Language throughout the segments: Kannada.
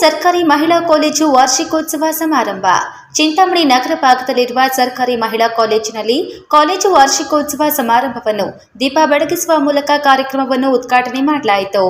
ಸರ್ಕಾರಿ ಮಹಿಳಾ ಕಾಲೇಜು ವಾರ್ಷಿಕೋತ್ಸವ ಸಮಾರಂಭ. ಚಿಂತಾಮಣಿ ನಗರ ಭಾಗದಲ್ಲಿರುವ ಸರ್ಕಾರಿ ಮಹಿಳಾ ಕಾಲೇಜಿನಲ್ಲಿ ಕಾಲೇಜು ವಾರ್ಷಿಕೋತ್ಸವ ಸಮಾರಂಭವನ್ನು ದೀಪ ಬೆಳಗಿಸುವ ಮೂಲಕ ಕಾರ್ಯಕ್ರಮವನ್ನು ಉದ್ಘಾಟನೆ ಮಾಡಲಾಯಿತು.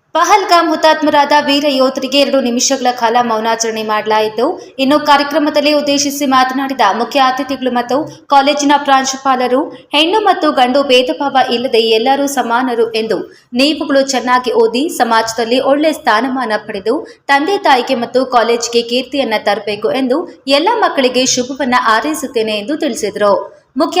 ಪಹಲ್ಗಾಮ್ ಹುತಾತ್ಮರಾದ ವೀರ ಯೋಧರಿಗೆ ಎರಡು ನಿಮಿಷಗಳ ಕಾಲ ಮೌನಾಚರಣೆ ಮಾಡಲಾಯಿತು. ಇನ್ನು ಕಾರ್ಯಕ್ರಮದಲ್ಲಿ ಉದ್ದೇಶಿಸಿ ಮಾತನಾಡಿದ ಮುಖ್ಯ ಅತಿಥಿಗಳು ಮತ್ತು ಕಾಲೇಜಿನ ಪ್ರಾಂಶುಪಾಲರು, ಹೆಣ್ಣು ಮತ್ತು ಗಂಡು ಭೇದ ಭಾವ ಇಲ್ಲದೆ ಎಲ್ಲರೂ ಸಮಾನರು ಎಂದು ನೀವುಗಳು ಚೆನ್ನಾಗಿ ಓದಿ ಸಮಾಜದಲ್ಲಿ ಒಳ್ಳೆ ಸ್ಥಾನಮಾನ ಪಡೆದು ತಂದೆ ತಾಯಿಗೆ ಮತ್ತು ಕಾಲೇಜಿಗೆ ಕೀರ್ತಿಯನ್ನ ತರಬೇಕು ಎಂದು ಎಲ್ಲ ಮಕ್ಕಳಿಗೆ ಶುಭವನ್ನ ಹಾರೈಸುತ್ತೇನೆ ಎಂದು ತಿಳಿಸಿದರು. ಮುಖ್ಯ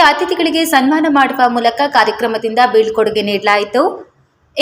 ಅತಿಥಿಗಳಿಗೆ ಸನ್ಮಾನ ಮಾಡುವ ಮೂಲಕ ಕಾರ್ಯಕ್ರಮದಿಂದ ಬೀಳ್ಕೊಡುಗೆ ನೀಡಲಾಯಿತು.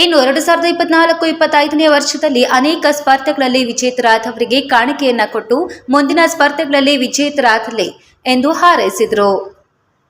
ಇನ್ನು ಎರಡು ಸಾವಿರದ ಇಪ್ಪತ್ನಾಲ್ಕು ಇಪ್ಪತ್ತೈದನೇ ವರ್ಷದಲ್ಲಿ ಅನೇಕ ಸ್ಪರ್ಧೆಗಳಲ್ಲಿ ವಿಜೇತರಾದವರಿಗೆ ಕಾಣಿಕೆಯನ್ನ ಕೊಟ್ಟು ಮುಂದಿನ ಸ್ಪರ್ಧೆಗಳಲ್ಲಿ ವಿಜೇತರಾಗಲಿ ಎಂದು ಹಾರೈಸಿದರು.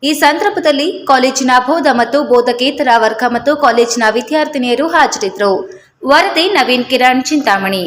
ಈ ಸಂದರ್ಭದಲ್ಲಿ ಕಾಲೇಜಿನ ಬೋಧ ಮತ್ತು ಬೋಧಕೇತರ ವರ್ಗ ಮತ್ತು ಕಾಲೇಜಿನ ವಿದ್ಯಾರ್ಥಿನಿಯರು ಹಾಜರಿದ್ದರು. ವರದಿ ನವೀನ್ ಕಿರಣ್, ಚಿಂತಾಮಣಿ.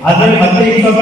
ಅದ್ರಲ್ಲಿ ಮತ್ತೆ ಈಗ ಸ್ವಲ್ಪ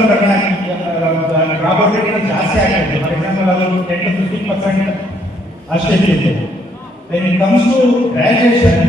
ಡ್ರಾಪ್ ರೇಟ್ ಜಾಸ್ತಿ ಆಗಿದೆ ಫಾರ್ ಎಕ್ಸಾಂಪಲ್ ಅದು ಟೆನ್ ಟು ಫಿಫ್ಟೀನ್ ಪರ್ಸೆಂಟ್ ಅಷ್ಟೇ ಇದೆ then it comes to graduation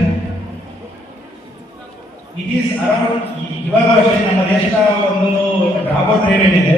it is around ಇವಾಗ ಅಷ್ಟೇ, ನಮ್ಮ ದೇಶದ ಒಂದು ಡ್ರಾಪ್ ಔಟ್ ರೇಟ್ ಏನಿದೆ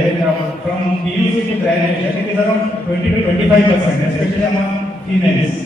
from P U C to graduation it is around twenty to twenty five percent especially among females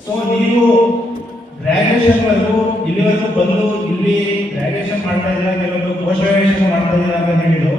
so ನೀವು ಗ್ರಾಜುಯೇಷನ್ ವರೆಗೂ, ಇಲ್ಲಿವರೆಗೂ ಬಂದು, ಇಲ್ಲಿ ಗ್ರಾಜುಯೇಷನ್ ಮಾಡ್ತಾ ಇದ್ದಾಗ ಕೆಲವರು ಪೋಸ್ಟ್ ಗ್ರಾಜುಯೇಷನ್ ಮಾಡ್ತಾ ಇದ್ದೀರಾ ಅಂತ ಹೇಳಿದ್ರು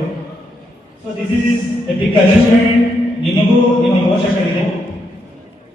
so this is a big achievement ನಿಮಗೂ ನಿಮ್ಮ ಪೋಷಕರಿಗೂ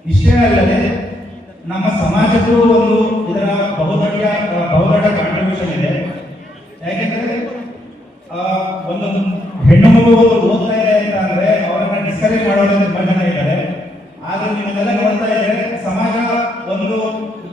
ಇಷ್ಟೇ ಅಲ್ಲದೆ ನಮ್ಮ ಸಮಾಜಕ್ಕೂ ಒಂದು ಇದರ ಬಹುದೊಡ್ಡ ಬಹುದೊಡ್ಡ ಕಾಂಟ್ರಿಬ್ಯೂಷನ್ ಇದೆ. ಯಾಕೆಂದ್ರೆ ಒಂದು ಹೆಣ್ಣು ಮಗು ಓದ್ತಾ ಇದೆ ಅಂತ ಅಂದ್ರೆ ಅವರನ್ನ ಡಿಸ್ಕರೇಜ್ ಮಾಡೋದು ತುಂಬಾ ಜನ ಇದ್ದಾರೆ. ಆದ್ರೆ ನೀವೆಲ್ಲ ನೋಡ್ತಾ ಇದ್ರೆ ಸಮಾಜ ಒಂದು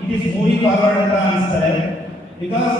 ಇಟ್ ಇಸ್ ಮೂವಿಂಗ್ ಫಾರ್ವರ್ಡ್ ಅಂತ ಅನಿಸ್ತಾರೆ ಬಿಕಾಸ್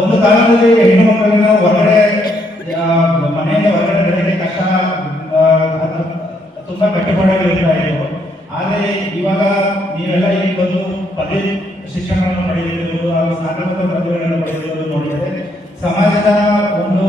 ಒಂದು ಕಾಲದಲ್ಲಿ ಹೆಣ್ಣು ಆದ್ರೆ ಇವಾಗ ನೀವೆಲ್ಲ ಇಲ್ಲಿ ಬಂದು ಪದವಿ ಶಿಕ್ಷಣವನ್ನು ಪಡೆದಿರುವುದು ಹಾಗೂ ಸ್ನಾತಕ ಪದವಿಗಳನ್ನು ಪಡೆದಿರುವುದು ನೋಡಿದರೆ ಸಮಾಜದ ಒಂದು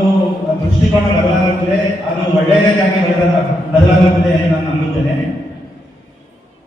ದೃಷ್ಟಿಕೋನ ಬದಲಾಗುತ್ತದೆ. ಅದು ಒಳ್ಳೆಯದಾಗಿ ಬದಲ- ಬದಲಾಗುತ್ತದೆ ಎಂದು ನಾನು ನಂಬುತ್ತೇನೆ.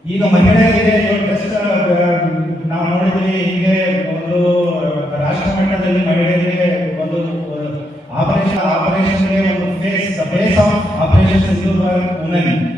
ಈಗ ಮಹಿಳೆಯರಿಗೆ ಜಸ್ಟ್ ನಾವು ನೋಡಿದ್ವಿ ಹೀಗೆ ಒಂದು ರಾಷ್ಟ್ರ ಮಟ್ಟದಲ್ಲಿ ಮಹಿಳೆಯರಿಗೆ ಒಂದು ಆಪರೇಷನ್ ಆಪರೇಷನ್ಗೆ ಒಂದು face face of operation women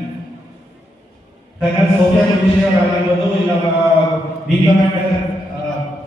Sofia Joshi ಅವರಾಗಿರ್ಬೋದು ಇಲ್ಲ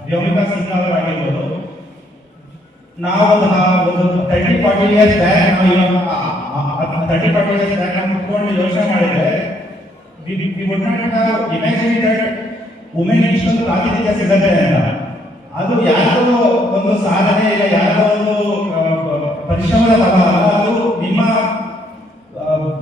ವ್ಯೋಮಿಕಾ ಸಿಂಗ್ ಅವರಾಗಿರ್ಬೋದು ನಾವು ಒಂದು thirty forty years back thirty forty years back ನಾವು ಕುತ್ಕೊಂಡು ಯೋಚನೆ ಮಾಡಿದ್ರೆ ಇಮ್ಯಾಜಿನ್ ದಟ್ ವುಮೆನ್ ಇಷ್ಟೊಂದು ಪ್ರಾತಿನಿಧ್ಯ ಸಿಗತ್ತೆ ಅಂತ. ಅದು ಯಾರದೋ ಒಂದು ಸಾಧನೆ ಇಲ್ಲ ಯಾರದೋ ಒಂದು ಪರಿಶ್ರಮದ ಫಲ, ಅದು ನಿಮ್ಮ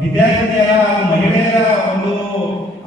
ವಿದ್ಯಾರ್ಥಿನಿಯರ, ಮಹಿಳೆಯರ ಒಂದು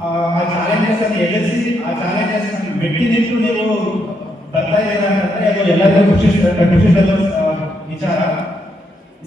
ಆ, ಚಾಲೆಂಜಸ್ ಅನ್ನು ಎದುರಿಸಿ ಆ ಚಾಲೆಂಜಸ್ ಮೆಟ್ಟಿ ನಿಂತು ನೀವು ಬರ್ತಾ ಇದ್ದೀರಾ ಅಂತಂದ್ರೆ ಅದು ಎಲ್ಲರಿಗೂ ಖುಷಿ ಖುಷಿ ವಿಚಾರ.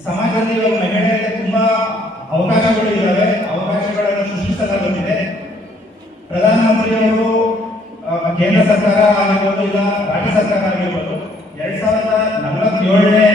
ಸಮಾಜದಲ್ಲಿ ಇವಾಗ ಮಹಿಳೆಯರಿಗೆ ತುಂಬಾ ಅವಕಾಶಗಳು ಇದ್ದಾವೆ ಅವಕಾಶಗಳನ್ನು ಸೃಷ್ಟಿಸಲಾಗುತ್ತಿದೆ ಪ್ರಧಾನಮಂತ್ರಿಯವರು ಕೇಂದ್ರ ಸರ್ಕಾರ ಆಗಿರ್ಬೋದು ಇಲ್ಲ ರಾಜ್ಯ ಸರ್ಕಾರ ಆಗಿರ್ಬೋದು ಎರಡ್ ಸಾವಿರದ ನಲವತ್ತೇಳನೇ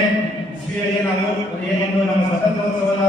ಇಸ್ವಿಯಲ್ಲಿ ನಾವು ಏನೊಂದು ನಮ್ಮ ಸ್ವತಂತ್ರೋತ್ಸವದ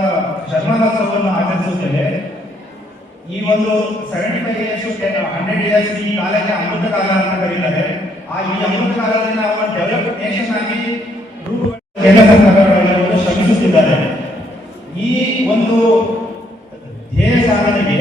ಶತಮಾನೋತ್ಸವವನ್ನು ಆಚರಿಸುತ್ತೇವೆ. ಈ ಒಂದು seventy five years hundred years ಈ ಕಾಲಕ್ಕೆ ಅಮೃತ ಕಾಲ ಅಂತ ಕರೀತಾರೆ. ಆ ಈ ಅಮೃತ ಕಾಲದಲ್ಲಿ ನಾವು ಡೆವಲಪ್ ನೇಷನ್ ಆಗಿ ಕೇಂದ್ರ ಶ್ರಮಿಸುತ್ತಿದ್ದಾರೆ. ಈ ಒಂದು ಧ್ಯೇಯ ಸಾಧನೆಗೆ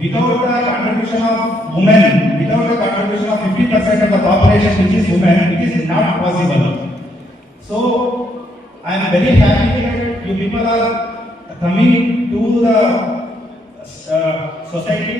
without the contribution of women without the contribution of fifty percent of the population which is women it is not possible so I am very happy you people are coming to the society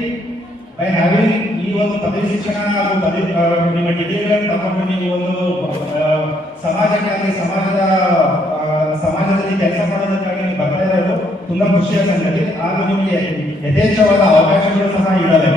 by having ಈ ಒಂದು ಪದವಿ ಶಿಕ್ಷಣ ಹಾಗೂ ಪದವಿ ನಿಮ್ಮ ಡಿಗ್ರಿಗಳನ್ನು ತಗೊಂಡು ನೀವು ಒಂದು ಸಮಾಜಕ್ಕಾಗಿ ಸಮಾಜದ ಸಮಾಜದಲ್ಲಿ ಕೆಲಸ ಮಾಡೋದಕ್ಕಾಗಿ ನೀವು ಬರ್ತಾ ಇರೋದು ತುಂಬಾ ಖುಷಿಯ ಸಂಗತಿ. ಹಾಗೂ ನಿಮಗೆ ಯಥೇಚ್ಛವಾದ ಅವಕಾಶಗಳು ಸಹ ಇದ್ದಾವೆ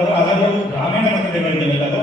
ಬಂದವರು ಅದರಲ್ಲೂ ಗ್ರಾಮೀಣ ಮತಗಳಿದ್ದೀವೆಲ್ಲರೂ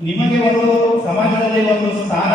ನಿಮಗೆ ಒಂದು ಸಮಾಜದಲ್ಲಿ ಒಂದು ಸ್ಥಾನ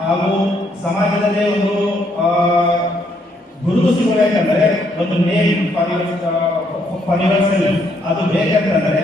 ಹಾಗೂ ಸಮಾಜದಲ್ಲಿ ಒಂದು ಗುರುತು ಸಿಗಬೇಕಂದ್ರೆ ಒಂದು ನೇಮ್ ಪರಿವರ್ತನೆ ಅದು ಬೇಕಂತಂದ್ರೆ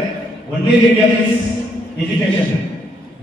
ಮೀಡಿಯಂ ಇಸ್ ಎಜುಕೇಶನ್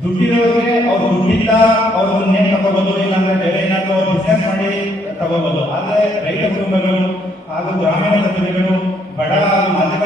ದುಡ್ಡಿರೋರಿಗೆ ಅವ್ರು ದುಡ್ಡಿಂದ ಅವ್ರು ನೇಮ್ ತಗೋಬಹುದು ಇಲ್ಲಾಂದ್ರೆ ಬೇರೆ ಏನಾದ್ರು ಬಿಸ್ನೆಸ್ ಮಾಡಿ ತಗೋಬಹುದು ಆದ್ರೆ ರೈತ ಕುಟುಂಬಗಳು ಹಾಗೂ ಗ್ರಾಮೀಣ ಪ್ರತಿಭೆಗಳು ಬಡ ಮಾಧ್ಯಮ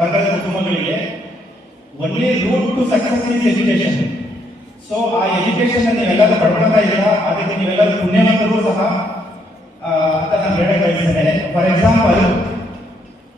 ವರ್ಗದ ಕುಟುಂಬಗಳಿಗೆ only route to success is education so ಆ ಎಜುಕೇಶನ್ ನೀವೆಲ್ಲರೂ ಪಡ್ಕೊಳ್ತಾ ಇದ್ದೀರಾ? ಅದಕ್ಕೆ ನೀವೆಲ್ಲರೂ ಪುಣ್ಯವಂತರು ಸಹ ಅದನ್ನು ನಾನು ಫಾರ್ ಎಕ್ಸಾಂಪಲ್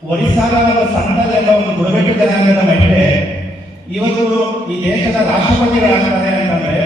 ಒರಿಸ್ಸಾದ ಸಂತಲ್ ಎಂಬ ಒಂದು ಬುಡಕಟ್ಟು ಜನಾಂಗದ ಮಹಿಳೆ, ಇವತ್ತು ಈ ದೇಶದ ರಾಷ್ಟ್ರಪತಿಗಳಾಗ್ತಾರೆ ಅಂತಂದ್ರೆ,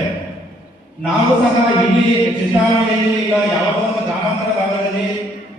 ನಾವು ಸಹ ಇಲ್ಲಿ ಚಿಂತಾಮಣಿಯಲ್ಲಿ ಈಗ ಯಾವುದೋ ಒಂದು ಗ್ರಾಮಾಂತರ ಭಾಗದಲ್ಲಿ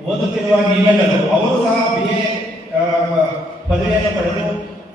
ಓದುತ್ತಿರುವ ನೀವೆಲ್ಲರೂ ಅವರು ಸಹ ಬಿ ಎ ಪದವಿಯನ್ನು ಪಡೆದು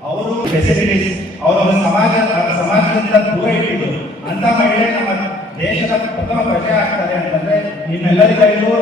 ಅವರು ಫೆಸಿಲಿಟೀಸ್ ಅವರ ಒಂದು ಸಮಾಜ ಸಮಾಜದಿಂದ ದೂರ ಇಟ್ಟಿದ್ದು ಅಂತ ಮಹಿಳೆ ನಮ್ಮ ದೇಶದ ಪ್ರಥಮ ಪ್ರಜೆ ಆಗ್ತಾರೆ ಅಂತಂದ್ರೆ ನಿಮ್ಮೆಲ್ಲರಿಗೂ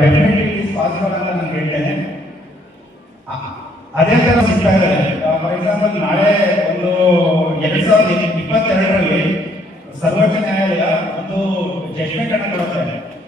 ಡೆಫಿನೆಟ್ಲಿ ಇಸ್ ಪಾಸಿಬಲ್ ಅಂತ ನಾನು ಹೇಳ್ತೇನೆ ಅ- ಅದೇ ತರ ಸಿಗ್ತಾ ಇದೆ. ಫಾರ್ ಎಕ್ಸಾಂಪಲ್ ನಾಳೆ ಒಂದು ಎರಡ್ ಸಾವಿರದ ಇಪ್ಪತ್ತೆರಡರಲ್ಲಿ ಸರ್ವೋಚ್ಚ ನ್ಯಾಯಾಲಯ ಒಂದು ಜಡ್ಜ್ಮೆಂಟ್ ಅನ್ನು ಕೊಡುತ್ತೆ.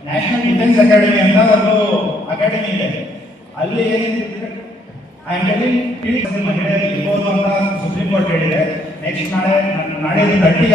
ನ್ಯಾಷನಲ್ ಡಿಫೆನ್ಸ್ ಅಕಾಡೆಮಿ ಅಂತ ಒಂದು ಅಕಾಡೆಮಿ ಇದೆ. ಅಲ್ಲಿ ಏನಿದೆ? ಮಹಿಳೆಯರಿಗೆ ಇರ್ಬೋದು ಅಂತ ಸುಪ್ರೀಂ ಕೋರ್ಟ್ ಹೇಳಿದೆ. ನೆಕ್ಸ್ಟ್ ನಾಳೆ ನಾಳೆ ತರ್ಟಿ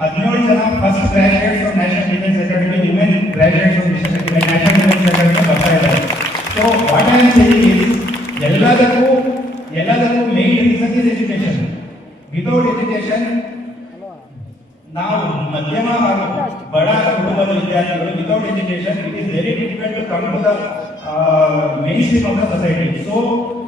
ಹದಿನೇಳು ಜನ first graduates from National Defence Academy women graduates from National Defence Academy ಬರ್ತಾ ಇದ್ದಾರೆ. So what I am saying is ಎಲ್ಲದಕ್ಕೂ ಎಲ್ಲದಕ್ಕೂ main reason is education without education ನಾವು ಮಧ್ಯಮ ಹಾಗೂ ಬಡ ಕುಟುಂಬದ ವಿದ್ಯಾರ್ಥಿಗಳು without education it is very difficult to come to the mainstream of the society so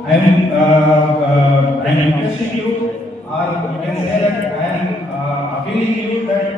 I am I am requesting you are you can say that I am appealing you that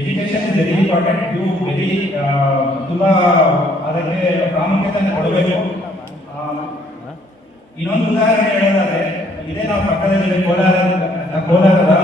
education is very important you very ತುಂಬಾ ಅದಕ್ಕೆ ಪ್ರಾಮುಖ್ಯತೆಯನ್ನು ಕೊಡಬೇಕು. ಇನ್ನೊಂದು ಉದಾಹರಣೆ ಹೇಳೋದಾದ್ರೆ, ಇದೇ ನಾವು ಪಕ್ಕದಲ್ಲಿ ಕೋಲಾರ, ಕೋಲಾರದ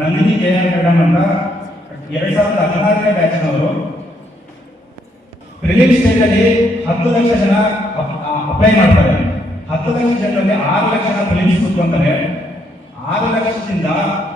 ನಂದಿನಿ ಕೆ ಕಡಮ್ ಅಂತ ಎರಡ್ ಸಾವಿರದ ಹದಿನಾರನೇ ಬ್ಯಾಚ್ನವರು. ಪ್ರಿಲಿಮ್ ಸ್ಟೇಜ್ ಅಲ್ಲಿ ಹತ್ತು ಲಕ್ಷ ಜನ ಅಪ್ಲೈ ಮಾಡ್ತಾರೆ. ಹತ್ತು ಲಕ್ಷ ಜನರಲ್ಲಿ ಆರು ಲಕ್ಷ ಜನ ಪ್ರಿಲಿಮ್ಸ್ ಕೂತ್ಕೊಂತಾರೆ ಆರು ಲಕ್ಷದಿಂದ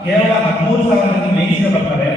ಕೇವಲ ಹದಿಮೂರು ಸಾವಿರ ಜನ ಮೇನ್ಸ್ಗೆ ಬರ್ತಾರೆ.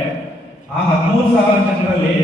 ಆ ಹದಿಮೂರು ಸಾವಿರ ಜನರಲ್ಲಿ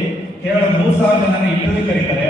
ಕೇವಲ ಮೂರು ಸಾವಿರ ಜನ ಇಂಟರ್ವ್ಯೂ ಕರೀತಾರೆ.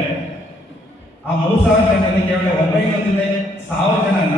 ಆ ಮೂರು ಸಾವಿರ ಜನರಲ್ಲಿ ಕೇವಲ ಒಂಬೈನೂರಿಂದ ಸಾವಿರ ಜನನ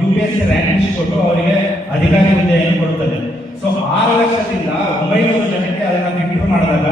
U P S C rank ಕೊಟ್ಟು ಅವರಿಗೆ ಅಧಿಕಾರಿ ಹುದ್ದೆಯನ್ನು ಕೊಡುತ್ತದೆ ಸೊ ಆರು ಲಕ್ಷದಿಂದ ಒಂಬೈನೂರು ಜನಕ್ಕೆ ಅದನ್ನು ಫಿಲ್ಟರ್ ಮಾಡಿದಾಗ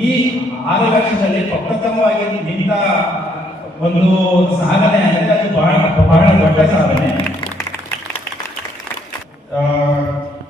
ಈ ಆರು ಲಕ್ಷದಲ್ಲಿ ಪ್ರಪ್ರಥಮವಾಗಿ ನಿಂತ ಒಂದು ಸಾಧನೆ ಅಂದರೆ ಅದು ಬಹಳ ಬಹಳ ದೊಡ್ಡ ಸಾಧನೆ. ಆ,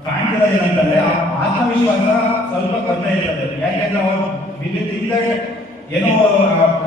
ಕಾಣ್ತಿರೋದು ಏನಂತಂದ್ರೆ ಆ ಆತ್ಮವಿಶ್ವಾಸ ಸ್ವಲ್ಪ ಕಡಿಮೆ ಇರ್ತದೆ. ಯಾಕೆಂದ್ರೆ ಅವರು ವಿಲ್ ಏನೋ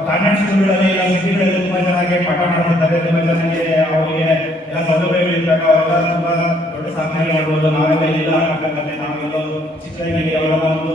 ಕಾನ್ವೆಂಟ್ ಸ್ಕೂಲ್ಗಳಲ್ಲಿ ಇಲ್ಲ ಸಿಟಿಗಳಲ್ಲಿ ತುಂಬಾ ಚೆನ್ನಾಗಿ ಪಾಠ ಮಾಡ್ತಾರೆ ತುಂಬಾ ಚೆನ್ನಾಗಿ ಅವರಿಗೆ ಎಲ್ಲ ಸೌಲಭ್ಯಗಳಿದ್ದಾಗ ಅವರೆಲ್ಲ ತುಂಬಾ ದೊಡ್ಡ ಸಾಧನೆ ಮಾಡ್ಬೋದು. ನಾವೆಲ್ಲ ಇಲ್ಲ ಅನ್ನೋಕ್ಕಾಗತ್ತೆ ನಾವೆಲ್ಲ ಚಿಕ್ಕದಾಗಿ ಅವರ ಒಂದು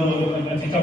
ಚಿಕ್ಕ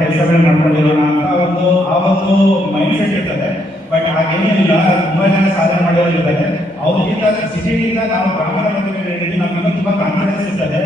ಕೆಲಸಗಳನ್ನ ಮಾಡ್ಕೊಂಡಿರೋಣ ಅಂತ ಒಂದು, ಆ ಒಂದು ಮೈಂಡ್ ಸೆಟ್ ಇರ್ತದೆ. ಬಟ್ ಹಾಗೇನಿಲ್ಲ, ತುಂಬಾ ಜನ ಸಾಧನೆ ಮಾಡೋರು ಇರ್ತಾರೆ ಅವ್ರಿಗಿಂತ ಸಿಟಿಗಿಂತ ನಾವು ಗ್ರಾಮಗಳ ಮಧ್ಯದಲ್ಲಿ ನಮಗೆ ತುಂಬಾ ಕಾನ್ಫಿಡೆನ್ಸ್ ಇರ್ತದೆ.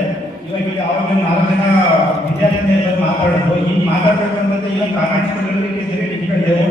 ಇವಾಗ ಅವಾಗ ನಾಲ್ಕು ಜನ ವಿದ್ಯಾರ್ಥಿಗಳು ಮಾತಾಡೋದು ಈಗ ಮಾತಾಡ್ಬೇಕಂದ್ರೆ ಈಗ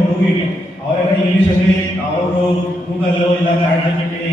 ವೋಂಟ್ ಅವರೆಲ್ಲ ಇಂಗ್ಲಿಷ್ ಅಲ್ಲಿ ಅವರು ಗೂಗಲ್ ಇಲ್ಲ ಚಾಟ್ ಜಿಪಿಟಿ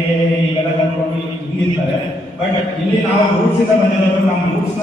ಇವೆಲ್ಲ ಕಂಡ್ಕೊಂಡು ಹಿಂಗಿರ್ತಾರೆ ಬಟ್ ಇಲ್ಲಿ ನಾವು ರೂಟ್ಸ್ ಇಂದ ಬಂದಿರೋದು, ನಮ್ಮ ರೂಟ್ಸ್ನ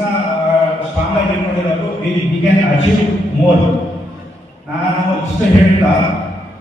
ಸ್ಟ್ರಾಂಗ್ ಆಗಿ ನೋಡಿರೋದು ವಿ ಕ್ಯಾನ್ ಅಚೀವ್ ಮೋರ್ ನಾನು ಇಷ್ಟು ಹೇಳ್ತಾ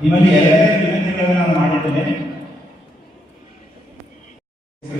ನಿಮ್ಮಲ್ಲಿ ಎಲ್ಲ ವಿನಂತಿಗಳನ್ನ ನಾನು ಮಾಡಿದ್ದೇನೆ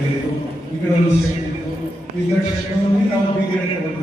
ಇತ್ತು ಈ ಕಡೆ ಒಂದು ಸ್ಟೇಟ್ ಇತ್ತು ಈ ಕಡೆ ಸ್ಟೇಟ್ನಲ್ಲಿ ನಾವು ಬಿ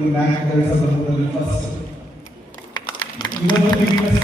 ತಗೊಂಡು ನ್ಯಾಕ್ ಕೆಲಸ ಬರುವುದರಲ್ಲಿ ಫಸ್ಟ್ ಇವತ್ತು ಬಿಗ್ನೆಸ್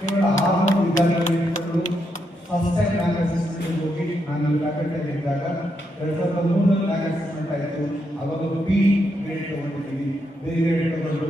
ಕೇವಲ ಆರ್ನೂರು ವಿದ್ಯಾರ್ಥಿಗಳು ಇಟ್ಕೊಂಡು ಫಸ್ಟ್ ಟೈಮ್ ಬ್ಯಾಂಕ್ ಅಸೆಸ್ಮೆಂಟ್ ಹೋಗಿ ನಾನು ಫ್ಯಾಕಲ್ಟಿ ಇದ್ದಾಗ ಎರಡು ಸಾವಿರದ ಹದಿಮೂರರಲ್ಲಿ ನ್ಯಾಕ್ ಅಸೆಸ್ಮೆಂಟ್ ಆಯಿತು. ಅವಾಗ ಬಿ ಗ್ರೇಡ್ ತೊಗೊಂಡಿದ್ದೀನಿ. ಬಿ ಗ್ರೇಡ್ ತೊಗೊಂಡು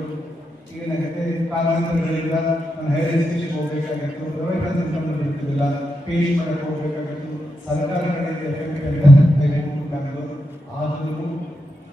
ಏನಾಗುತ್ತೆ ಕಾರಣಾಂತರಗಳಿಂದ ನಾನು ಹೈಯರ್ ಎಜುಕೇಷನ್ ಹೋಗಬೇಕಾಗಿತ್ತು. ಪ್ರೈವೇಟ್ ಸಂಬಂಧ ಇರ್ತಿರಲಿಲ್ಲ ಪೇ ಮಾಡಕ್ಕೆ ಹೋಗಬೇಕಾಗಿತ್ತು. ಸರ್ಕಾರ ಕಡೆಯಿಂದ ಎಫೆಕ್ಟ್ ಅಂತ ದಯವಿಟ್ಟು ಬ್ಯಾಂಗ್ಳೂರ್ ಆದರೂ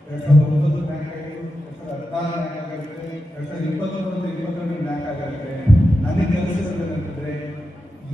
ಎರಡು ಸಾವಿರದ ಒಂಬತ್ತು ಬ್ಯಾಂಕ್ ಆಯಿತು ಎರಡು ಸಾವಿರದ ಹದಿನಾರು ಬ್ಯಾಂಕ್ ಆಗುತ್ತೆ ಎರಡು ಸಾವಿರದ ಇಪ್ಪತ್ತೊಂಬತ್ತು ಇಪ್ಪತ್ತೊಂದು ಬ್ಯಾಂಕ್ ಆಗುತ್ತೆ ನನಗೆ ಕೆಲಸದಲ್ಲಿ ಏನಂತಂದ್ರೆ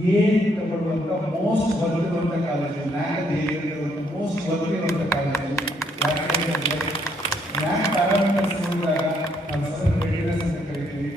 ಏನು ತಗೊಳ್ಳುವಂಥ ಮೋಸ್ಟ್ ವರ್ತಿರುವಂಥ ಕಾಲೇಜು ನ್ಯಾಯ ಹೇಗಿರುವಂಥ ಮೋಸ್ಟ್ ವರ್ತಿರುವಂಥ ಕಾಲೇಜು ಯಾಕಂದ್ರೆ ನ್ಯಾಕ್ ಪ್ಯಾರಾಮೀಟರ್ಸ್ ನೋಡಿದಾಗ ನಾವು ಸರ್ ಕ್ರೆಡಿಟರ್ಸ್ ಅಂತ ಕರಿತೀವಿ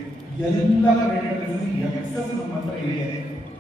ಎಲ್ಲ ಕ್ರೆಡಿಟರ್ಸ್ ಎಕ್ಸಸ್ ನಮ್ಮ ಹತ್ರ ಇದೆ.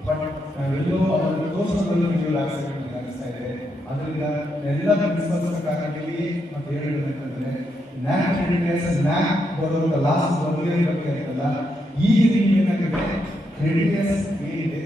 ಬಟ್ ನಾವೆಲ್ಲೋ ಅದನ್ನು ತೋರಿಸೋದ್ರಲ್ಲಿ ವಿಜುವಲ್ ಅಂತ ಅನಿಸ್ತಾ ಇದೆ ಅದರಿಂದ ಎಲ್ಲ ಪ್ರಿನ್ಸಿಪಲ್ಸ್ ಫ್ಯಾಕಲ್ಟಿಗೆ ಮತ್ತೆ ಅಂತಂದರೆ ನ್ಯಾಕ್ ಕ್ರೆಡಿಟರ್ಸ್ ನ್ಯಾಕ್ ಬರೋದು ಲಾಸ್ಟ್ ಅಂತಲ್ಲ ಈಗ ಏನಾಗಿದೆ? ಕ್ರೆಡಿಟರ್ಸ್ ಏನಿದೆ?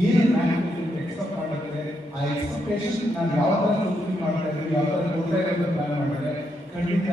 ಏನು ನಾನು ಎಕ್ಸ್ಪೆಕ್ಟ್ ಮಾಡಿದ್ರೆ ಆ ಎಕ್ಸ್ಪೆಕ್ಟೇಷನ್ ನಾನು ಯಾವ ಥರ ಫುಲ್ಫಿಲ್ ಮಾಡ್ತಾ ಇದ್ದೀನಿ ಯಾವ ಥರ ಕೊಡ್ತಾ ಇರೋದು ಪ್ಲಾನ್ ಮಾಡಿದ್ರೆ ಖಂಡಿತ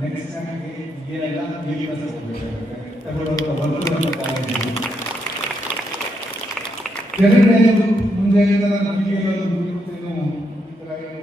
ನೆಕ್ಸ್ಟ್ ಟೈಮ್ಗೆ ಏನೆಲ್ಲ ತಗೊಳ್ಳುವಂಥ ವರ್ಗದ ಕಾಲೇಜು ಎರಡನೇದು ಮುಂದೆ ನಮಗೆ ಏನು ಈ ಥರ ಏನು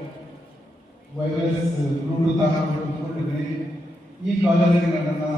ವೈರಸ್ ರೂಢು ತಗೊಂಡಿದ್ರಿ ಈ ಕಾಲೇಜಿಗೆ ನನ್ನನ್ನು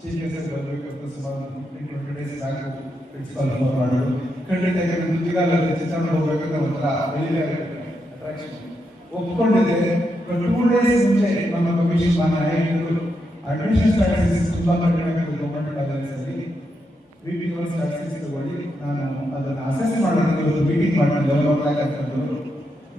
ಚೀಫ್ ಗೆಸ್ಟ್ ಬರಬೇಕಂತ ಸುಮಾರು ಟ್ವೆಂಟಿ ಡೇಸ್ ಸಾಕು ಪ್ರಿನ್ಸಿಪಾಲ್ ಫೋನ್ ಮಾಡೋದು ಖಂಡಿತ ಮುದ್ದಿಗಾಲಲ್ಲಿ ಚಿತ್ರಣ ಹೋಗ್ಬೇಕಂತ ಒಂಥರ ಅಟ್ರಾಕ್ಷನ್ ಅಟ್ರಾಕ್ಷನ್ ಒಪ್ಕೊಂಡಿದ್ದೆ ಟೂ ಡೇಸ್ ಮುಂಚೆ ನಮ್ಮ ಕಮಿಷನ್ ಮಾನ ಹೇಳಿದ್ರು. ಅಡ್ಮಿಷನ್ ಸ್ಟ್ರಾಟಜಿಸ್ ತುಂಬಾ ಕಡಿಮೆ ಆಗ್ತದೆ ಗೌರ್ಮೆಂಟ್ ಕಾಲೇಜಲ್ಲಿ ಮೀಟಿಂಗ್ ಒಂದು ಸ್ಟ್ರಾಟಜಿಸ್ ತಗೊಳ್ಳಿ ನಾನು ಅದನ್ನು ಅಸೆಸ್ ಮಾಡೋದಕ್ಕೆ ಒಂದು ಮೀಟಿಂಗ್ ಮಾಡ್ತೀನಿ ಡೆವಲಪ್ ಅಂತಂದ್ರು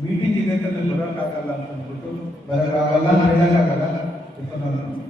ಮೀಟಿಂಗ್ ಇದೆ ಅಂತ ಬರೋಕ್ಕಾಗಲ್ಲ ಅಂತ ಅಂದ್ಬಿಟ್ಟು ಬರೋಕ್ಕಾಗಲ್ಲ ಹೇಳೋಕ್ಕಾಗಲ್ಲ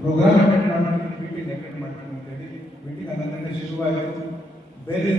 ಪ್ರೋಗ್ರಾಮ್ ಅಟೆಂಡ್ ಮಾಡೋದಕ್ಕೆ ಮೀಟಿಂಗ್ ಅಟೆಂಡ್ ಮಾಡ್ತೀನಿ ಅಂತ ಹೇಳಿ ಮೀಟಿಂಗ್ ಹನ್ನೊಂದು ಗಂಟೆ ಶುರುವಾಯಿತು. ಬೇರೆ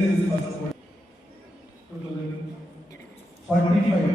first forty five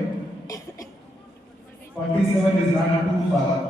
forty seven is not too far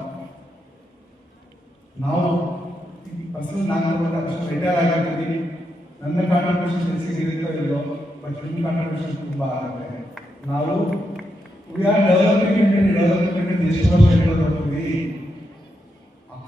ನಾವು ಫಸ್ಟ್ ನಾನು ಅಷ್ಟು ರಿಟೈರ್ ಆಗಿರ್ತೀವಿ ನನ್ನ ಕಾಂಟ್ರಿಬ್ಯೂಷನ್ ಹೆಚ್ಚಿಗೆ ಇರುತ್ತೋ ಇಲ್ಲೋ ಬಟ್ ನಿಮ್ಮ ಕಾಂಟ್ರಿಬ್ಯೂಷನ್ ತುಂಬ ಆಗುತ್ತೆ. ನಾವು ವಿ ಆರ್ ಡೆವಲಪಿಂಗ್ ಡೆವಲಪ್ಮೆಂಟ್ ಎಷ್ಟು ವರ್ಷ ಹೋಗ್ತೀವಿ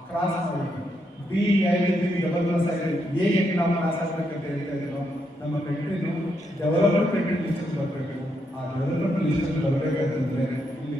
ಕ್ರಾಸ್ ಮಾಡಬೇಕು ಬಿ ಆಗಿರ್ತೀವಿ ಡಬಲ್ ಕ್ರಾಸ್ ಆಗಿರ್ತೀವಿ ಹೇಗೆ ನಾವು ಕ್ರಾಸ್ ಆಗ್ಬೇಕಂತ ಹೇಳ್ತಾ ಇದ್ದೀನೋ ನಮ್ಮ ಕಂಟ್ರಿನು ಡೆವಲಪ್ಮೆಂಟ್ ಕಂಟ್ರಿ ಲಿಸ್ಟ್ ಬರಬೇಕು ಆ ಡೆವಲಪ್ಮೆಂಟ್ ಲಿಸ್ಟ್ ಬರಬೇಕಂತಂದ್ರೆ ಇಲ್ಲಿ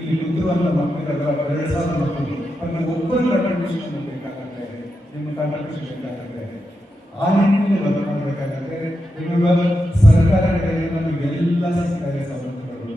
ಇಲ್ಲಿ ಕುಂತಿರುವಂಥ ಮಕ್ಕಳೆಲ್ಲ ಎರಡು ಸಾವಿರ ಮಕ್ಕಳು ಅವ್ರನ್ನ ನಮ್ಗೆ ಒಬ್ಬರು ಕಾಂಟ್ರಿಬ್ಯೂಷನ್ ಬೇಕಾಗುತ್ತೆ ನಿಮ್ಮ ಕಾಂಟ್ರಿಬ್ಯೂಷನ್ ಬೇಕಾಗುತ್ತೆ. ಆ ನಿಟ್ಟಿನಲ್ಲಿ ವರ್ಕ್ ಮಾಡಬೇಕಾಗತ್ತೆ. ರಿಮೆಂಬರ್ ಸರ್ಕಾರ ಕಡೆಯಿಂದ ನಮಗೆ ಎಲ್ಲ ಸಿಗ್ತಾರೆ ಸವಲತ್ತುಗಳು.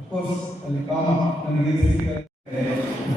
ಅಫ್ಕೋರ್ಸ್ ಅಲ್ಲಿ ಕಾಮ ನನಗೆ ಸಿಗ್ತಾರೆ.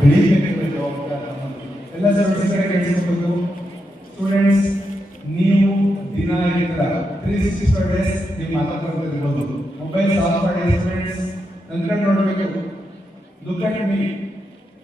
ಬೆಳಿಬೇಕು ಜವಾಬ್ದಾರಿ ಎಲ್ಲ ಸರ್ವಿಸ್ ಕಡೆ ಕೇಳಿಸ್ಕೋಬೇಕು ಸ್ಟೂಡೆಂಟ್ಸ್ ನೀವು ದಿನ ತ್ರೀ ಸಿಕ್ಸ್ಟಿ ಫೈವ್ ಡೇಸ್ ನಿಮ್ಮ ಮಾತಾಡ್ತಾ ಮೊಬೈಲ್ ಆಫ್ ಮಾಡಿ ನಂತರ ನೋಡಬೇಕು. ದುಃಖ ಕಮ್ಮಿ.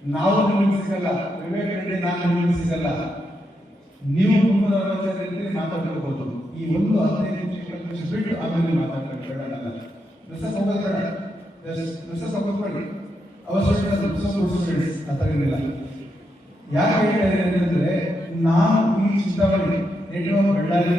ನಾವು ನಿಮಗೆ ಸಿಗಲ್ಲ. ವಿವೇಕ್ ರೆಡ್ಡಿ ನಾನು ನಿಮಗೆ ಸಿಗಲ್ಲ. ನೀವು ಕುಟುಂಬದ ಆಲೋಚನೆ ಮಾತಾಡ್ಕೋಬಹುದು ಈ ಒಂದು ಹದಿನೈದು ನಿಮಿಷ ಇಪ್ಪತ್ತು ನಿಮಿಷ ಬಿಟ್ಟು ಆಮೇಲೆ ನೀವು ಮಾತಾಡ್ಕೊಂಡು ಬೇಡ. ರಿಸರ್ವ್ ಹೋಗೋದು ಅವಶ್ಯಕತೆ ಆ ಥರ ಏನಿಲ್ಲ. ಯಾಕೆ ಹೇಳ್ತಾ ಇದ್ದೀನಿ ಅಂತಂದ್ರೆ, ನಾನು ಈ ಚಿಂತಾಮಣಿ ನೇಟಿವ್ ಬಳ್ಳಾರಿ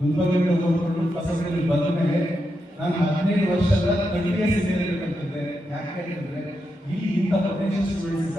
ಗುಲ್ಬರ್ಗಕ್ಕೆ ಹೋಗ್ಕೊಂಡು ಹೊಸಬರಲ್ಲಿ ಬಂದ ಮೇಲೆ ನಾನು ಹದಿನೈದು ವರ್ಷದ ಕಂಟಿನ್ಯೂಸ್ ಇರಬೇಕಂತಂದ್ರೆ ಯಾಕೆ ಹೇಳಿದ್ರೆ ಇಲ್ಲಿ ಇಂಥ ಪೊಟೆನ್ಷಿಯಲ್ ಸ್ಟೂಡೆಂಟ್ಸ್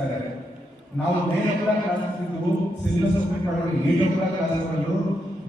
ನಾವು ಬೇರೆ ಕೂಡ ಕ್ಲಾಕ್ ಕ್ಲಾಸ್ ಇದ್ದು ಸಿಲೆಬಸ್ ಸಬ್ಮಿಟ್ ಮಾಡೋರು ಕೂಡ ಕ್ಲಾಕ್ ಕ್ಲಾಸ್ ತಗೊಂಡು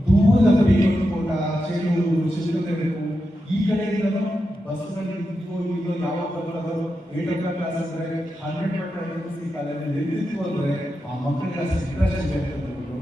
ದೂರದ ಬೇಗೂರು ಕೋಟ ಚೇಳೂರು ಶಿಶುಕಬೇಕು ಈ ಕಡೆಯಿಂದಲೂ ಬಸ್ಗಳಲ್ಲಿ ನಿಂತ್ಕೋ ಇದು ಯಾವ ಬರೋದು. ಏಟ್ ಕೂಡ ಕ್ಲಾಸ್ ಅಂದ್ರೆ ಹಂಡ್ರೆಡ್ ಪರ್ಸೆಂಟ್ ಈ ಕಾಲೇಜಲ್ಲಿ ನಿಂತು ಅಂದ್ರೆ ಆ ಮಕ್ಕಳಿಗೆ ಸಿಟ್ರೇಷನ್ ಅಂದ್ಬಿಟ್ಟು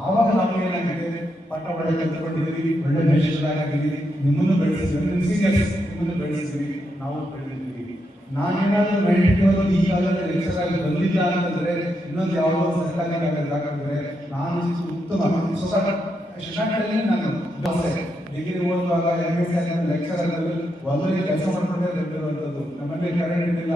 ಆವಾಗ ನಮಗೆ ಏನಾಗಿದೆ? ಪಾಠ ಒಳ್ಳೆ ಕಲ್ತ್ಕೊಂಡಿದ್ದೀವಿ ಒಳ್ಳೆ ಮೇಷಗಳಾಗಿದ್ದೀವಿ ನಿಮ್ಮನ್ನು ಬೆಳೆಸಿದ್ದೀವಿ ಸೀನಿಯರ್ಸ್ ನಿಮ್ಮನ್ನು ಬೆಳೆಸಿದ್ದೀವಿ ನಾವು ಬೆಳೆದಿದ್ದೀವಿ. ನಾನೇನಾದ್ರೂ ನೈಂಟಿ ಈ ಕಾಲದಲ್ಲಿ ಲೆಕ್ಚರ್ ಆಗಿ ಬಂದಿಲ್ಲ ಅಂತಂದ್ರೆ, ಇನ್ನೊಂದು ಯಾವುದೋ ಸರ್ಕಾರಿ ಆಗಿದ್ರೆ ನಾನು ಉತ್ತಮ ಸ್ವತಃ ಶಿಕ್ಷಣದಲ್ಲಿ ನಾನು ದೋಸೆ ಡಿಗ್ರಿ ಓದುವಾಗ ಎಂ ಎಸ್ ಲೆಕ್ಚರ್ ಆಗಲು ಒಂದೇ ಕೆಲಸ ಮಾಡ್ಕೊಂಡೇ ಬಂದಿರುವಂಥದ್ದು ನಮ್ಮಲ್ಲಿ ಕರೆಂಟ್ ಇರಲಿಲ್ಲ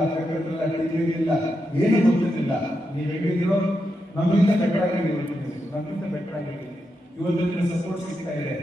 ಪೇಪರ್ ಇಲ್ಲ ಡಿಗ್ರಿ ಇಲ್ಲ ಏನು ಗೊತ್ತಿಲ್ಲ ನೀವು ಹೇಗಿದ್ದೀರೋ ನಮ್ಮಿಂದ ಬೆಟರ್ ಆಗಿ. ನಮ್ಮಿಂದ ಬೆಟರ್ ಆಗಿದ್ದೀವಿ ಇವತ್ತು ಸಪೋರ್ಟ್ ಸಿಗ್ತಾ ಇದೆ.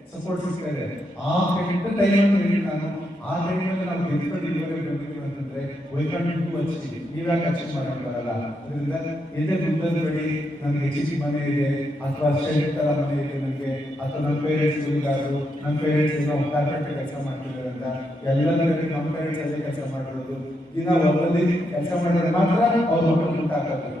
ಸಪೋರ್ಟ್ ಸಿಗ್ತಾ ಇದೆ. ಆ ಕೆಟ್ಟ ಟೈಮ್ ಅಂತ ಹೇಳಿ ನಾನು ಆ ಟೈಮಲ್ಲಿ ನಾವು ಗೆದ್ದುಕೊಂಡು ಇಲ್ಲಿವರೆಗೆ ಬಂದಿದ್ದೀವಿ ಅಂತಂದ್ರೆ ವೈ ಕಾಂಟ್ ಟು ಅಚೀವ್ ನೀವ್ಯಾಕೆ ಅಚೀವ್ ಮಾಡಕ್ ಬರಲ್ಲ ಅದರಿಂದ ಎದೆ ಮುಂದದ ಬಳಿ ನನಗೆ ಮನೆ ಇದೆ. ಅಥವಾ ಶೆಡ್ ತರ ಮನೆ ಇದೆ ನನಗೆ. ಅಥವಾ ನನ್ನ ಪೇರೆಂಟ್ಸ್ ಇದ್ದಾರೆ ನನ್ನ ಪೇರೆಂಟ್ಸ್ ಏನೋ ಕಾರ್ಪೆಂಟ್ ಕೆಲಸ ಮಾಡ್ತಿದ್ದಾರೆ ಅಂತ. ಎಲ್ಲದರಲ್ಲಿ ನಮ್ಮ ಪೇರೆಂಟ್ಸ್ ಅಲ್ಲಿ ಕೆಲಸ ಮಾಡಿರೋದು ದಿನ ಹೊಲದಲ್ಲಿ ಕೆಲಸ ಮಾಡಿದ್ರೆ ಮಾತ್ರ ಅವ್ರ ಮಕ್ಕಳು ಹಾಕೋದು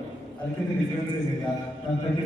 ಅದಕ್ಕಿಂತ ಡಿಫ್ರೆನ್ಸ್ ಏನಿಲ್ಲ. ನಾನು ತರ್ಟಿ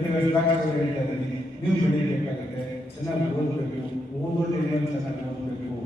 ಹೇಳ್ತಾ ಇದ್ದೀನಿ. ನೀವು ಬೆಳೀಬೇಕಾಗುತ್ತೆ ಚೆನ್ನಾಗಿ ಓದಬೇಕು ಓದೋ ಟೈಮಲ್ಲಿ ಚೆನ್ನಾಗಿ ಓದಬೇಕು.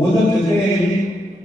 ಓದೋ ಜೊತೆ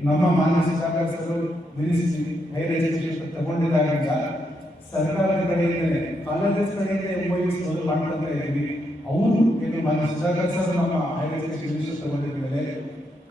ನಮ್ಮ ಮಾನಸಿಕ ಸರ್ ಮಿನಿಸ್ಟ್ರಿ ಹೈಯರ್ ಎಜುಕೇಶನ್ ತಗೊಂಡಿದ್ದಾಗಿಂದ ಸರ್ಕಾರದ ಕಡೆಯಿಂದಲೇ, ಕಾಲೇಜಸ್ ಕಡೆಯಿಂದ ಮೊದಲು ಮಾಡ್ಕೊಂತ ಇದ್ದೀವಿ. ಅವರು ಏನು ಮಾನಸಿಕ ಸರ್ ನಮ್ಮ ಹೈಯರ್ ಎಜುಕೇಶನ್ ಮಿನಿಸ್ಟರ್ ತಗೊಂಡಿದ್ಮೇಲೆ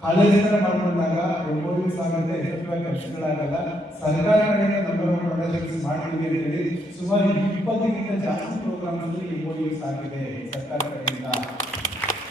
ಕಾಲೇಜಿನ ಮಾಡ್ಕೊಂಡಾಗ ಎಂಬೋಸ್ ಆಗುತ್ತೆ ಎಫೆಕ್ಟಿವ್ ಖರ್ಚುಗಳಾಗಲ್ಲ ಸರ್ಕಾರ ಕಡೆಯಿಂದ ನಂಬರ್ ಒನ್ ಡೊನೇಷನ್ಸ್ ಮಾಡಿದ್ವಿ ಅಂತ ಹೇಳಿ ಸುಮಾರು ಇಪ್ಪತ್ತಕ್ಕಿಂತ ಜಾಸ್ತಿ ಪ್ರೋಗ್ರಾಮ್ಸಲ್ಲಿ ಎಂಒಯುಸ್ ಆಗಿದೆ ಸರ್ಕಾರ ಕಡೆಯಿಂದ.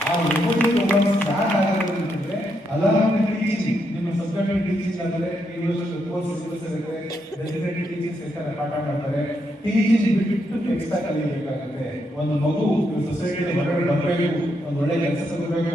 ಆ ಎಂಬೋಸ್ ಪ್ರೋಗ್ರಾಮ್ ಸ್ಟಾರ್ಟ್ ಆಗಿದೆ ಅಂತಂದ್ರೆ ಅಲಾರಾಮ್ ಟೀಚಿಂಗ್ ನಿಮ್ಮ ಸಬ್ಜೆಕ್ಟ್ ಟೀಚಿಂಗ್ ಈ ವರ್ಷ ಕೋರ್ಸ್ ಸಿಲೆಬಸ್ ಇರುತ್ತೆ ಡೆಸಿಗ್ನೇಟೆಡ್ ಸೆಕ್ಟರ್ ಪಾಠ ಮಾಡ್ತಾರೆ ಟೀಚಿಂಗ್ ಬಿಟ್ಟು ಎಕ್ಸ್ಟ್ರಾ ಕಲಿಯಬೇಕಾಗುತ್ತೆ ಒಂದು ಮಗು ಸೊಸೈಟಿಯಲ್ಲಿ ಹೊರಗಡೆ ಬರಬೇಕು ಒಂದು ಒಳ್ಳೆ ಕೆಲಸ ಸಿಗಬೇಕು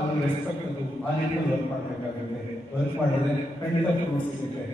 ಅವ್ರಿಗೆ ರೆಸ್ಪೆಕ್ಟ್ ಅದು ಆ ನಿಟ್ಟಿನಲ್ಲಿ ವರ್ಕ್ ಮಾಡಬೇಕಾಗುತ್ತೆ. ವರ್ಕ್ ಮಾಡಿದ್ರೆ ಖಂಡಿತ ಫ್ರೂಟ್ ಸಿಗುತ್ತೆ.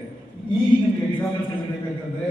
ಈಗ ನಿಮ್ಗೆ ಎಕ್ಸಾಂಪಲ್ಸ್ ಹೇಳಬೇಕಂದ್ರೆ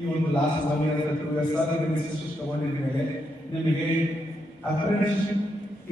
ಈ ಒಂದು last one year two years institute ತಗೊಂಡಿದ ಮೇಲೆ ನಿಮಗೆ apprenticeship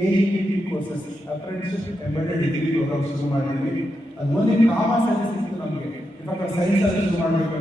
AET courses apprenticeship embedded degree program ಶುರು ಮಾಡಿದ್ವಿ. ಅದು ಒಂದೇ ಕಾಮರ್ಸ್ ಅಲ್ಲಿ ಸಿಕ್ತು ನಮಗೆ. ಇವಾಗ ಸೈನ್ಸ್ ಅಲ್ಲಿ ಶುರು ಮಾಡಬೇಕು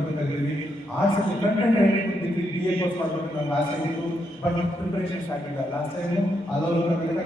ಆರ್ಟ್ಸ್ ಅಲ್ಲಿ content degree B A course ಮಾಡಬೇಕು ಲಾಸ್ಟ್ ಟೈಮ್ ಇತ್ತು ಬಟ್ ಪ್ರಿಪರೇಷನ್ ಸ್ಟಾರ್ಟ್ ಇಲ್ಲ ಲಾಸ್ಟ್ ಟೈಮ್ ಹಲವು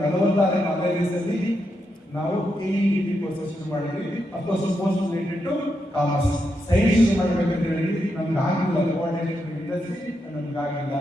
ನಲವತ್ತಾರು ಕಾಲೇಜಲ್ಲಿ ನಾವು ಈ ಟಿ ಶುರು ಮಾಡಿದ್ವಿ. Of course course related to commerce science ಶುರು ಮಾಡಬೇಕಂತ ಹೇಳಿದ್ವಿ. ನಮ್ಗೆ ಆಗಿಲ್ಲ ಕೋಆರ್ಡಿನೇಷನ್ ಇಂಡಸ್ಟ್ರಿ ನಮ್ಗೆ ಆಗಿಲ್ಲ.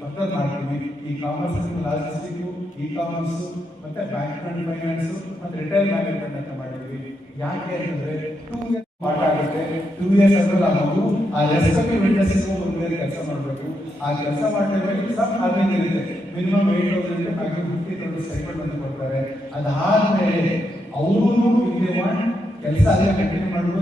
ಫರ್ದರ್ ಮಾಡ್ತೀವಿ e commerce logistic e commerce ಮತ್ತೆ ಬ್ಯಾಂಕ್ ಫೈನಾನ್ಸ್ ಮತ್ತೆ ರಿಟೈಲ್ ಮ್ಯಾನೇಜ್ಮೆಂಟ್ ಅಂತ ಮಾಡಿದ್ವಿ. ಯಾಕೆ ಅಂತಂದ್ರೆ ಟೂ ಪಾಠ ಆಗುತ್ತೆ. ಟೂ ಇಯರ್ಸ್ ಅಂದ್ರೆ ಆ ಮಗು ಆ ರೆಸಿಪಿ ಇಂಡಸ್ಟ್ರೀಸ್ ಒಂದು ಮೇಲೆ ಕೆಲಸ ಮಾಡಬೇಕು. ಆ ಕೆಲಸ ಮಾಡಬೇಕು ಸಬ್ ಅರ್ನಿಂಗ್ ಇರುತ್ತೆ. ಮಿನಿಮಮ್ ಏಟ್ ತೌಸಂಡ್ ಹಾಗೆ ಫಿಫ್ಟಿ ತೌಸಂಡ್ ಸ್ಟೈಪೆಂಡ್ ಅಂತ ಕೊಡ್ತಾರೆ. ಅದಾದ್ಮೇಲೆ ಅವರು ಇಲ್ಲಿ ಮಾಡಿ ಕೆಲಸ ಅದೇ ಕಂಟಿನ್ಯೂ ಮಾಡ್ಬೋದು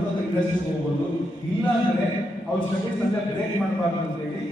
ಅಥವಾ ಇಂಡಸ್ಟ್ರಿಗೆ ಹೋಗ್ಬೋದು. ಇಲ್ಲ ಅಂದ್ರೆ ಅವ್ರ ಸ್ಟಡೀಸ್ ಅಂತ ಬ್ರೇಕ್ ಮಾಡಬಾರ್ದು ಅಂತ ಹೇಳಿ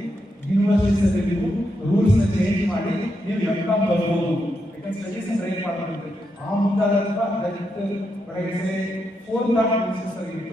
ಯೂನಿವರ್ಸಿಟೀಸ್ ಅಲ್ಲಿ ನೀವು ರೂಲ್ಸ್ನ ಚೇಂಜ್ ಮಾಡಿ ನೀವು ಎಫ್ ಕಾಮ್ ಬರ್ಬೋದು. ಯಾಕಂದ್ರೆ ಸ್ಟಡೀಸ್ ಬ್ರೇಕ್ ಮಾಡಬಾರ್ದು ಆ ಮುಂದಾದ ಒಳಗೆ ಫೋರ್ ಥಾಟ್ ಪ್ರಿನ್ಸಸ್ ಆಗಿತ್ತು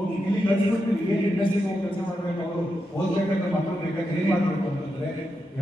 ಹೋಗಿ ಇಲ್ಲಿ ಕಳಿಸ್ಬಿಟ್ಟು ಏನ್ ಇಂಡಸ್ಟ್ರಿಗೆ ಹೋಗಿ ಕೆಲಸ ಮಾಡ್ಬೇಕು ಅವರು ಓದ್ಬೇಕಂದ್ರೆ ಮಕ್ಕಳು ಬೇಕಾದ್ರೆ ಕ್ಲೀನ್ ಮಾಡ್ಬೇಕು ಅಂತಂದ್ರೆ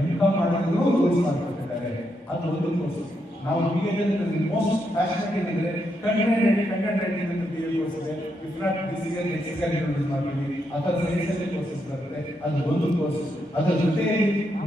ಎಂ ಕಾಮ್ ಮಾಡೋದು ಕೋರ್ಸ್ ಮಾಡ್ಕೊಟ್ಟಿದ್ದಾರೆ. ಅದು ಒಂದು ಕೋರ್ಸ್ ನಾವು ಬಿ ಎ ಮೋಸ್ಟ್ ಪ್ಯಾಷನೇಟ್ ಏನಿದ್ರೆ ಕಂಟೆಂಟ್ ರೈಟಿಂಗ್ ಕಂಟೆಂಟ್ ರೈಟಿಂಗ್ ಅಂತ ಬಿ ಎ ಕೋರ್ಸ್ ಇದೆ ಇಫ್ ನಾಟ್ ಡಿಸಿಜನ್ ಎಕ್ಸಿಕಲ್ ಯೂಸ್ ಮಾಡ್ತೀವಿ ಅಥವಾ ಸೈನ್ಸ್ ಅಲ್ಲಿ ಕೋರ್ಸಸ್ ಬರ್ತದೆ. ಅದು ಒಂದು ಕೋರ್ಸ್ ಅದರ ಜೊತೆ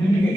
ನಿಮಗೆ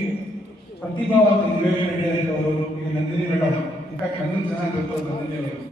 ಪ್ರತಿಭಾವಂತ ವಿವೇಕ ರೆಡ್ಡಿ ಅವರು ನಂದಿನಿ ಮೇಡಮ್ ಇನ್ಫ್ಯಾಕ್ಟ್ ನನಗೂ ಚೆನ್ನಾಗಿ ಗೊತ್ತು ನಂದಿನಿ ಅವರು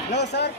ಹಲೋ ಸರ್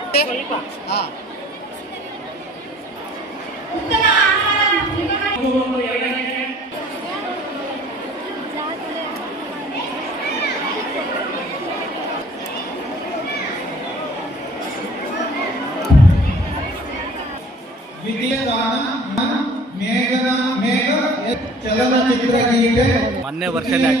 വർഷമായി